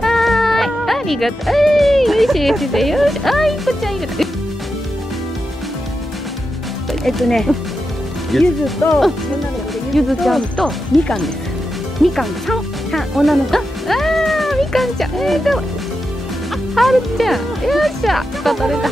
はい、ありがとう。はい、よしよしでよし。あいこちゃんいる。えっとね、ゆずと、ゆずちゃんとみかんです。みかんちゃん、女の子。るちゃん。よっしゃ。取れた。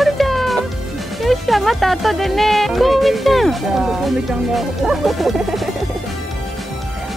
はるちゃん。よっしゃ、また後でね。こうみちゃん。こうめちゃん。が。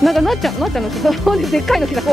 なん。かなっちゃん、なっちゃん。の、ほん。ででっかいの来た。ひ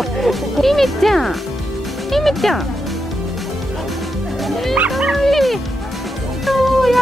めちゃん。ひめちゃん。えー、かわいい。そうや。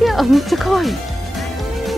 いや、あめっちゃかわいい。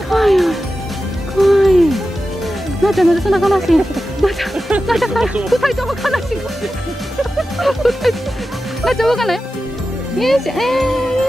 かわいい。かわいい。なっちゃん、なん。でそん。な悲しい。なっちゃん、なっちゃん、二人とも動かない？よいしょ、え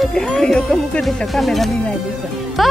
ー。横向くでしょ、カメラ見ないでしょ。あ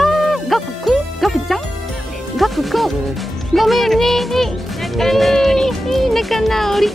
ー、ガクくん、ガクちゃん？ガクくん？ごめんね。仲直り。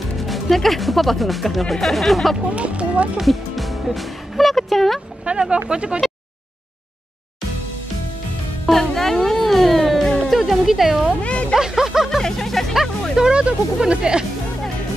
仲、パパと仲直り。あこの子は。花子ちゃん？花子、こっちこっち。ちょうちゃんも来たよ。あ、撮ろうとここに乗せ。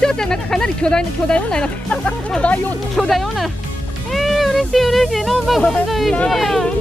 ちょうちゃんなんなり巨大な巨大女になって。巨大女。巨大女。えー、嬉しい嬉しい。ロンバございます。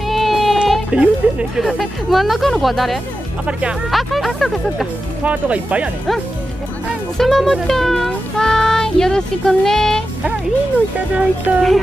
え言うてんねんけどー、真ん中の子は誰？あかりちゃんあ、かあ、そうかそうか。パートがいっぱいやねんすももちゃん。はーい、よろしくね。あ、いいのいただいた。おも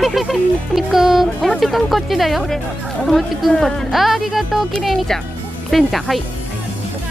ちくん、おもちくんこっちだよ。おもちくんこっち。あ、ありがとう、綺麗に。ちゃん。せんちゃん、はい。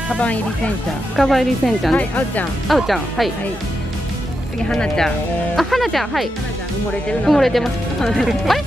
カバン入りセンター。かばいりせんちゃんで。あおちゃん。あおちゃん、はい。はい。次、はなちゃん。あ、はなちゃん、はい。埋もれてる埋もれてます。あれ、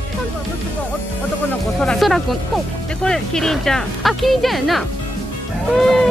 男の子、そら。そらくん。で、これ、キリンちゃん。あ、きりんちゃんやな。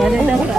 誰だったの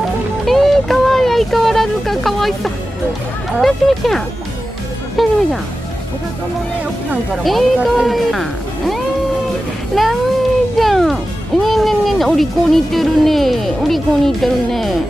えー、かわいい、相変わらずか、かわいさ。なすみちゃん。なすみちゃん。お里のね、奥さんからえー、かわいい。えー、ラムちゃん。ねえねえねえお利口に似てるね。お利口に似てるね。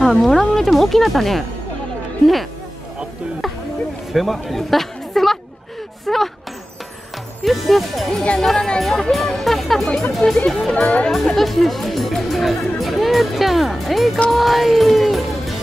あ、もうラムネちゃんも大きなったね。ね狭って言うえ。あ、すま、すま。よしよし。じゃ乗らないよ。よしよし。えー、ちゃん。えー、かわいい。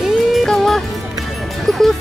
えー、かわいい。ふふ。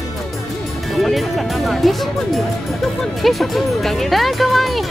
乗れるかなよいしょ。よいしょ。あー、かわいい。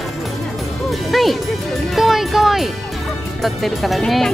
はい。かわいい、かわいい。立ってるからね。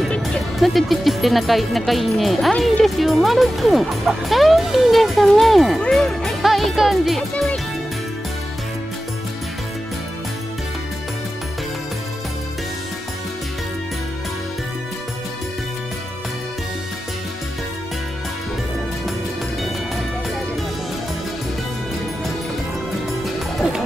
なんてチッチして仲、仲いいね。あ、いいですよ、まるくん。あ、いいです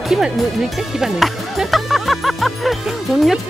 牙む抜いて、牙抜いて。こんにゃあ、す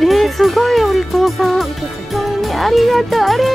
えー、すごいお利口さん。ありがとう。あれい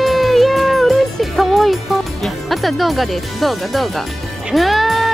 やー嬉しい。かわいいか。あとは動画です。動画動画。うわ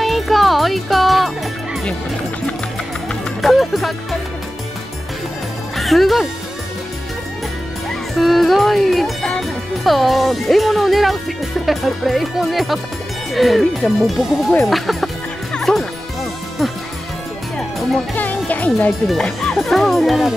ーいい子お利口。すごい。すごい。そう、獲物を狙う これ、獲物を狙う。もう、りんちゃん、もうボコボコやもん。そうなの。もう、キャンキャン泣いてるわ。そうなの。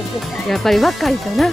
やっぱり若いとな。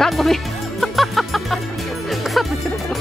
あ、ごめん。草ついてた。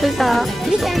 どうした。みちゃん。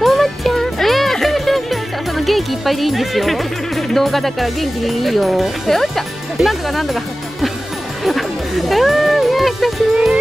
おまちゃん。ええー、その元気いっぱいでいいんですよ。動画だから元気でいいよ。よっしゃ。なんとかなんとか。ああ、いや、久しぶり。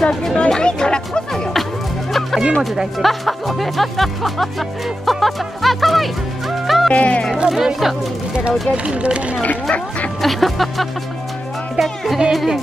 い。申し訳ない。からこそよ。荷物出して。あ、ごめんなさい。あ、可愛い。えよい。しょ。見たらお茶巾どれなっこねって。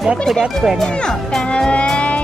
抱っこ抱っこやね。かわ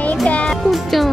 いいか。こうちゃん。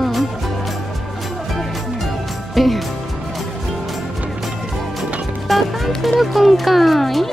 サンプルくんか。いいね。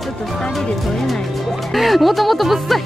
ちょっと二人で撮れない。もともとぶっさい。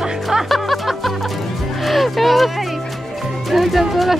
ななちゃんこが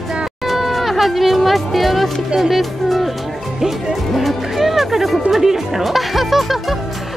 はじめましてよろしくです和歌山からここまでいらしたの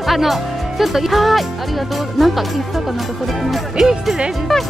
あのちょっとはいありがとうなんかインスタかなんかそれ来ますえ、してねはい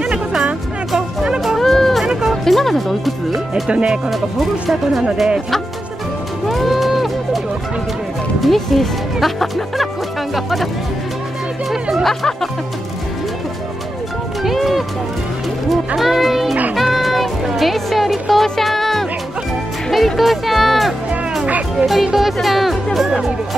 ななこさんななこななこななこえ、ななちゃんとおいくつえっとねこの子保護した子なのであよしよしあ、ななこちゃんがまだ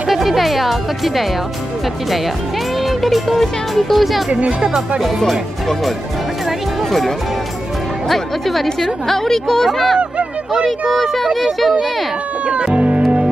こっちだよこっちだよこっちだよえー、おりこしゃんおりこしゃんでねしたばっかり。はい、おちばりしてるあ、おりこさんおりこさんですよね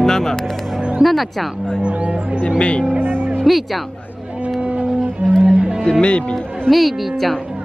ナナです。ななちゃんで、メイ。めい。ちゃんで、メイビー。メイビーちゃん。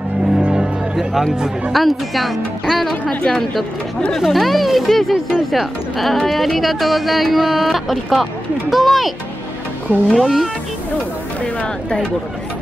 で、アンズです。あんずちゃん。アロハちゃんと。はい、そうそうそうそうはい、ありがとうございます。あおりこかわいい。かわいい。これは大五郎です。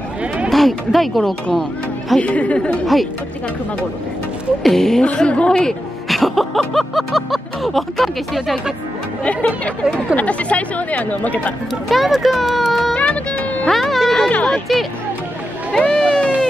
大大五郎くん。はい。はい。こっちが熊五郎です。えー、すごい。わかんけしようじゃんけ。私最初ねあの負けた。チャームくん。チャームくん。はーいこっち。え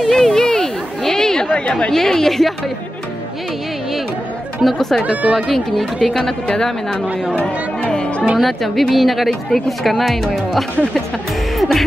ー、イエイイエイイエイやばいやばいイエイイエイやばいイエイイエイイエイ残された子は元気に生きていかなくちゃダメなのよもうなっちゃんビビりながら生きていくしかないのよ なっ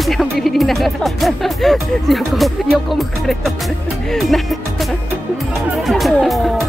ちゃんビビりながら 横横向かれとなっちゃん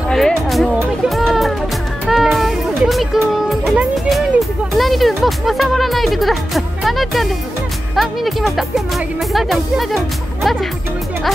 あれあのはい、ふみくん。何してるんですか？何してる、もう、もう触らないでください。あ、なっちゃんです。あ、みんな来ました。なっちゃんも入りました。なっちゃん、なっちゃん、なっちゃん。あ、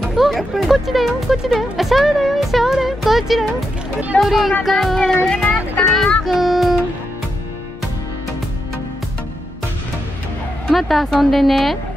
こっちだよ、こっちだよ。シャーだよ、シャーだよ、こっちだよ。ドリンクド、リンク。また遊んでね。